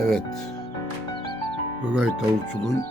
Evet. Gölay tavukçuluğun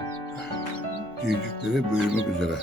civcikleri büyümek üzere.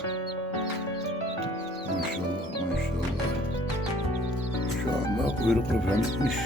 Maşallah maşallah. Şu anda kuyruklu falan bitmiş.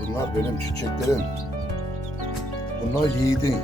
Bunlar benim çiçeklerim. Bunlar yiğidin.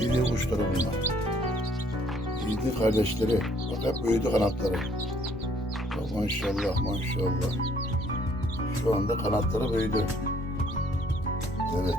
Yiğidin kuşları bunlar. Yiğidin kardeşleri. Bak hep büyüdü kanatları. Maşallah maşallah. Şu anda kanatları büyüdü. Evet.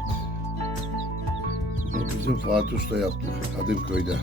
Bunu bizim Fatih Usta yaptı Kadimköy'de.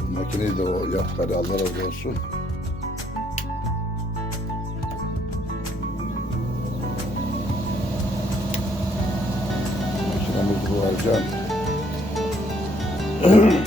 Bu makineyi de o yaptı. Hadi Allah razı olsun. Makinemiz bu Ercan.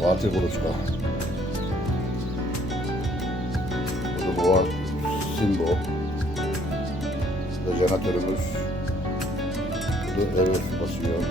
Fatih Kuluçka. Simbo. Bu da jeneratörümüz. Bu da eve su basıyor.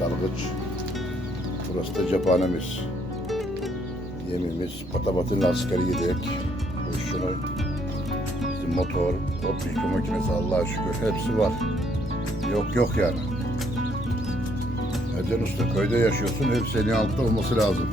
Dalgıç. Burası da cephanemiz. Yemimiz. Patabatın askeri yedek. Şunu. Bizim motor. O büyük makinesi Allah'a şükür. Hepsi var. Yok yok yani. Ercan Usta köyde yaşıyorsun. Hep senin altta olması lazım.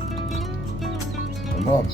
Tamam.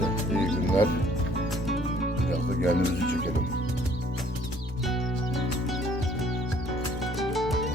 Neyse iyi günler. Biraz da kendimizi çekelim.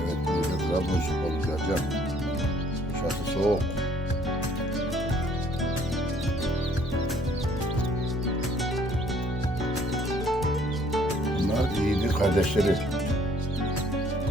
Evet böyle Trabzon balık yapacağım. Dışarısı soğuk. Bunlar iyiydi kardeşleri.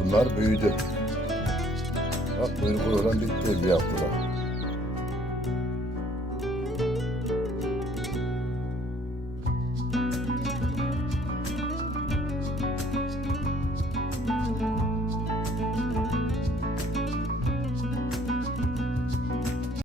Bunlar büyüdü. Bak kuyruk olan bitti bir haftada.